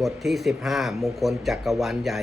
บทที่ 15 มงคลจักรวาลใหญ่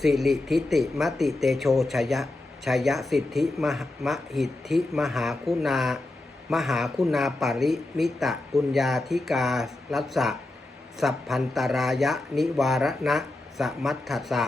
สิริทิติมติเตโชชยะชยะสิทธิมหมหิทธิมหาคุณามหาคุณาปริมิตะปุญญาธิกาลัสสะสัพพันตรายะนิวารณะสมัทธัสสะ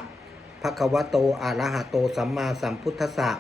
ภควโตอะระหะโตสัมมาสัมพุทธัสสะ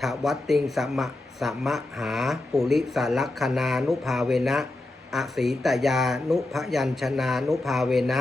ทวัตติงสมะสมะหาปุริสลักขณานุภาเวนะ อสีตยานุพยัญชนานุภาเวนะ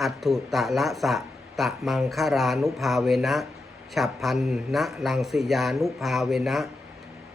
อัตถุตะละสะตะมังคารานุภาเวนะฉับพันนะลังสิยานุภาเวนะ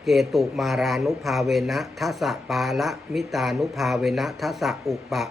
เกตุมารานุภาเวนะทัสสะปาละมิตานุภาเวนะทัสสะอุปะ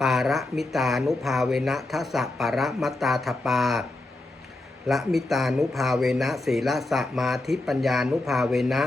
ปาระมิตานุภาเวนะทัสสะปาระมตาทปาละมิตานุภาเวนะศีลสะมาธิปัญญานุภาเวนะ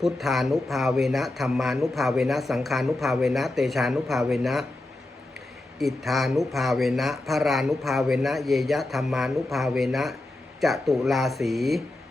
พุทธานุภาเวนะธรรมานุภาเวนะ สังขานุภาเวนะ เตชานุภาเวนะ อิทธานุภาเวนะพารานุภาเวนะ เยยะธรรมานุภาเวนะจตุลาสี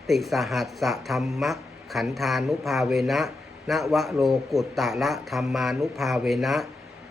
ติสหัสสะธรรมะขันธานุภาเวนะนวโลกุตตะละธรรมานุภาเวนะ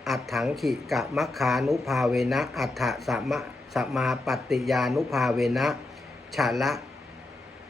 อัฏถังขิกะมะคานุภาเวนะ อัฏฐสมะสมาปฏิยานุภาเวนะฉละ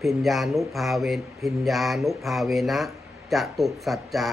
พิญญานุภาเวพิญญานุภาเวนะจตุสัจจะ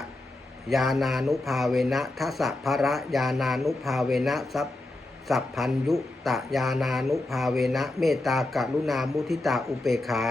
ยานานุภาเวนะทัสภระยานานุภาเวนะสัพสัพพัญยุตะยานานุภาเวนะเมตตากรุณามุทิตาอุเปขา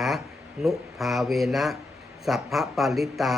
นุภาเวนะสัพพะปาริตา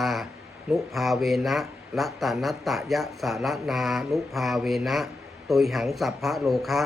นุภาเวนะละตานัตตยะสารนานุภาเวนะตุยหังสัพพะโลคะ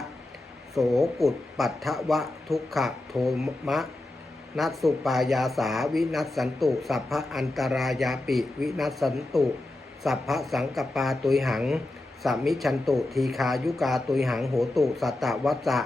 โสกุตปัทวะทุกขะโทมะ นัสสุปายาสาวินัสสันตุ สัพพะอันตรายาปิ วินัสสันตุ สัพพะสังกปาตุยหังสัมมิชันตุทีคายุกาตุยหังโหตุสัตตวัจจะ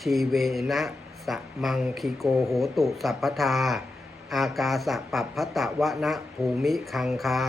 ชีเวนะสมังคีโกโหตุสัพพทา อากาสะปัปพตะวะนะภูมิคังคา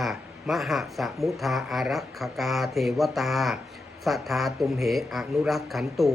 มหะสมุทาอารักขกาเทวตา สัทธาตุมเหอนุรักขันตุ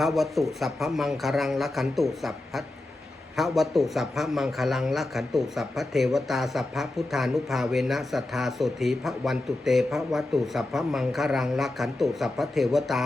ระวตุสัพพมังคารังละขันตุสัพพะพระวตุสัพพมังคารังละขันตุสัพพะเทวตาสัพพะพุทธานุภาเวนะสัทธาโสธีพระวันตุเตพระวตุสัพพมังคารังละขันตุสัพพะเทวตา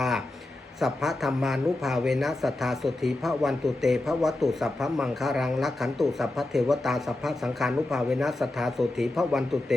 สัพพะธรรมานุภาเวนะสัทธาโสธีพระวันตุเตพระวัตุสัพพมังคารังละขันตุสัพพะเทวตาสัพพะสังฆานุภาเวนะสัทธาโสธีพระวันตุเต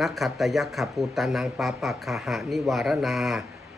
นักขัตตยักขภูตานังปาปักขหานิวารนา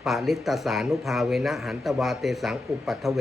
ปาลิตสานุภาเวนะหันตวาเตสังอุปัทเว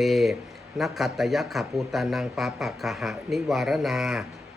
นักขัตยักขภูตานังปาปักขหานิวารนา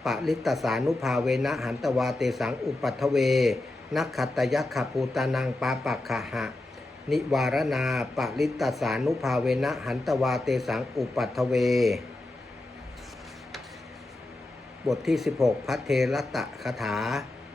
ปาลิตสานุภาเวนะหันตวาเตสังอุปัทเว นักขัตยักขภูตานังปาปักขหานิวารนาปาลิตตสานุภาเวนะหันตวาเตสังอุปัทเว บทที่ 16 พัทเทรตะคาถา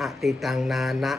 อติตังนานะ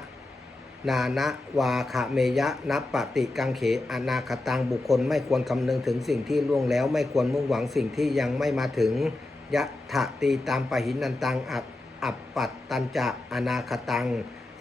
นานะวาคะเมยะนับปฏิกังเขอนาคตังบุคคลไม่ควรคำนึงถึงสิ่งที่ล่วงแล้ว ไม่ควรมุ่งหวังสิ่งที่ยังไม่มาถึงยะถะตีตามปหินันตังอับอับปัตตันจะอนาคตัง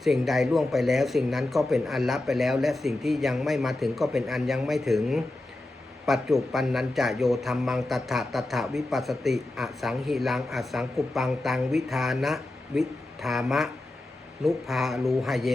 สิ่งใดล่วงไปแล้ว สิ่งนั้นก็เป็นอันลับไปแล้ว และสิ่งที่ยังไม่มาถึงก็เป็นอันยังไม่ถึง ปัจจุปันนันจะโยธรรมังตถาตถาวิปัสสติอสังหิลังอสังกุปังตังวิธานะวิธามะ นุภาลูหเย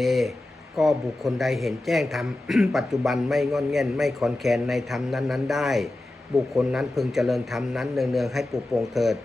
ก็บุคคลใดเห็นแจ้งธรรม ปัจจุบันไม่งอนแง่นไม่คอนแคนในธรรมนั้นๆ ได้ บุคคลนั้นพึงเจริญธรรมนั้นเนืองๆให้ปุโปร่งเถิด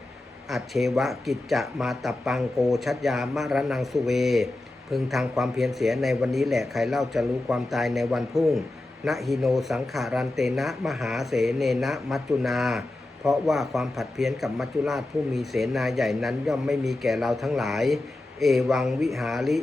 อัจเชวะกิจจะมาตะปังโกชัดยามะระนังสุเว พึงทางความเพียรเสียในวันนี้แหละใครเล่าจะรู้ความตายในวันพุ่งนะฮิโนสังขารันเตนะมหาเสเนนะมัจจุนา เพราะว่าความผัดเพี้ยนกับมัจจุราชผู้มีเสนาใหญ่นั้นย่อมไม่มีแก่เราทั้งหลาย เอวังวิหาริ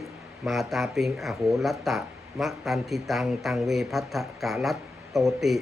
มาตาปิงอโหรัตตะมะตันทิตัง ตังเวพัทธกะรัตโตติ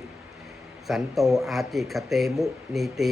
สันโตอาจิคเตมุนีติ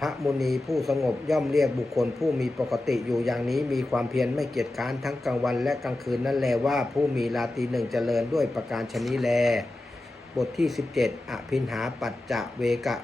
พระมุนีผู้สงบย่อมเรียกบุคคลผู้มีปกติอยู่อย่างนี้มีความเพียรไม่เกียจค้านทั้งกลางวันและกลางคืนนั่นแลว่าผู้มีราตรีหนึ่งเจริญด้วยประการชนี้แล บทที่ 17 อภินหาปัจจะเวกะ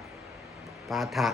ปาทะ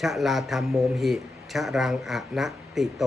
ชะลาธรรมโมมหิ ชะรังอะนะติโต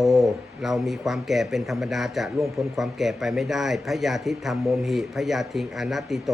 เรามีความแก่เป็นธรรมดาจะล่วงพ้นความแก่ไปไม่ได้พยาธิธรรมโมหิพยาทิงอนัตติโต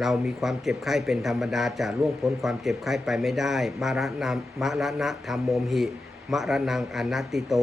เรามีความเจ็บไข้เป็นธรรมดาจะล่วงพ้นความเจ็บไข้ไปไม่ได้ มรณะมรณะธรรมโมหิมรณังอนัตติโต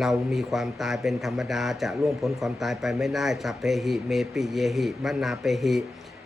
เรามีความตายเป็นธรรมดาจะล่วงพ้นความตายไปไม่ได้สัพเพหิเมปิเยหิมนาเปหิ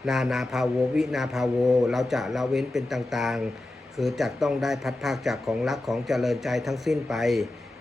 นานาภาโววินาภาโว เราจะละเว้นเป็นต่างๆ คือจะต้องได้พัดภาคจากของรักของเจริญใจทั้งสิ้นไป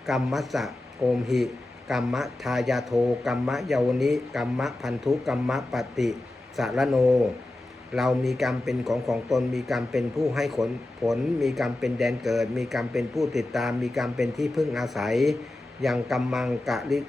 กรรมมัสสะโกมหิกรรมะทายาโทกรรมะเยาวนิกรรมะพันธุกรรมะปฏิสารโน เรามีกรรมเป็นของของตนมีกรรมเป็นผู้ให้ผลผล มีกรรมเป็นแดนเกิด มีกรรมเป็นผู้ติดตาม มีกรรมเป็นที่พึ่งอาศัย อย่างกรรมังกะลิ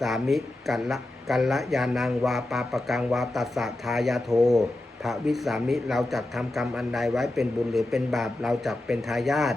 สามิกัลละกัลละยานังวาปาปะกังวาตัสสะทายาโท ภวิสามิเราจักทำกรรมอันใดไว้เป็นบุญหรือเป็นบาปเราจักเป็นทายาท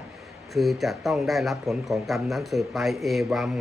คือจะต้องได้รับผลของกรรมนั้นสืบไปเอวัม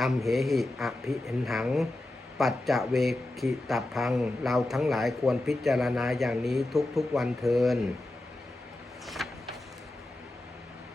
อัมเหหิอภิเห็นหัง ปัจจเวคิตพัง เราทั้งหลายควรพิจารณาอย่างนี้ทุกๆวันเทิน